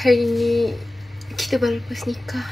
Hari ni kita baru lepas nikah.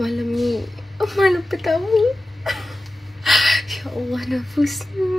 Malam ni malam pertama. Ya Allah nafasnya.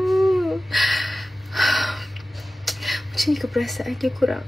Macam ni ke perasaan dia kurang?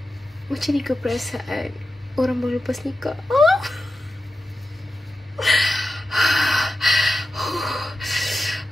Macam ni ke perasaan orang baru lepas nikah? Oh.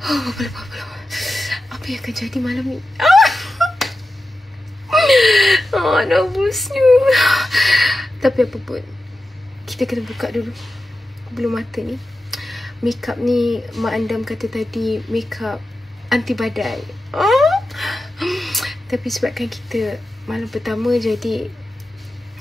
Oh, apa, apa, apa, apa. apa yang akan jadi malam ni? Ah. Oh, nafasnya. Tapi apa pun, kita kena buka dulu. Belum mata ni. Makeup ni, Mak Andam kata tadi, makeup anti badai. Oh. Tapi sebabkan kita malam pertama jadi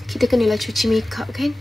kita kenalah cuci makeup kan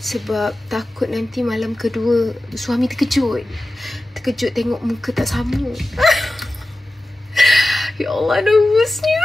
sebab takut nanti malam kedua suami terkejut terkejut tengok muka tak sama ya Allah nervousnya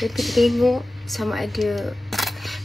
jadi kita tengok sama ada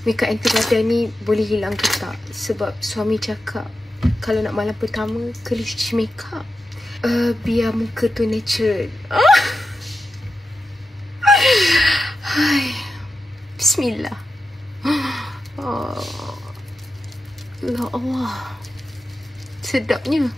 makeup anti badan ni boleh hilang ke tak sebab suami cakap kalau nak malam pertama kena cuci makeup uh, biar muka tu natural Hai. Bismillah. Oh. Ya Allah. Sedapnya.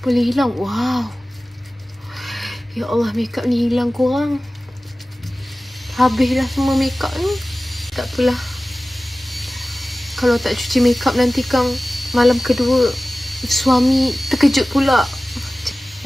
Boleh hilang. Wow. Ya Allah, makeup ni hilang korang. Habis dah semua makeup ni. Tak apalah. Kalau tak cuci makeup nanti kang malam kedua suami terkejut pula.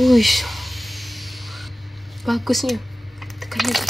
Uish. Bagusnya. Tekan lagi.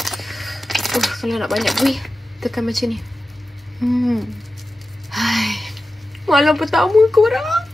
Oh, kalau nak banyak buih, tekan macam ni. Hmm. Hai. Malam pertama korang.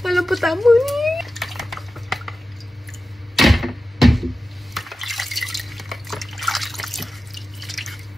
Malam pertama ni.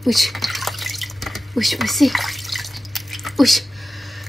Uish. Uish, bersih. Uish.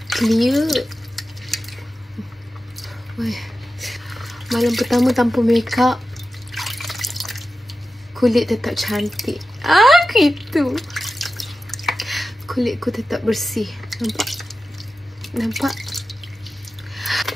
Clear. Weh. Malam pertama tanpa makeup. Kulit tetap cantik. Ah, gitu. Kulitku tetap bersih. Nampak? Nampak?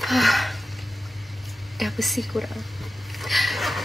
Ah, dah bersih kurang.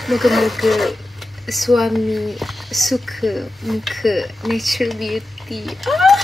Moga-moga suami suka muka natural beauty. Ah.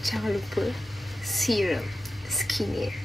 Jangan lupa serum skinny.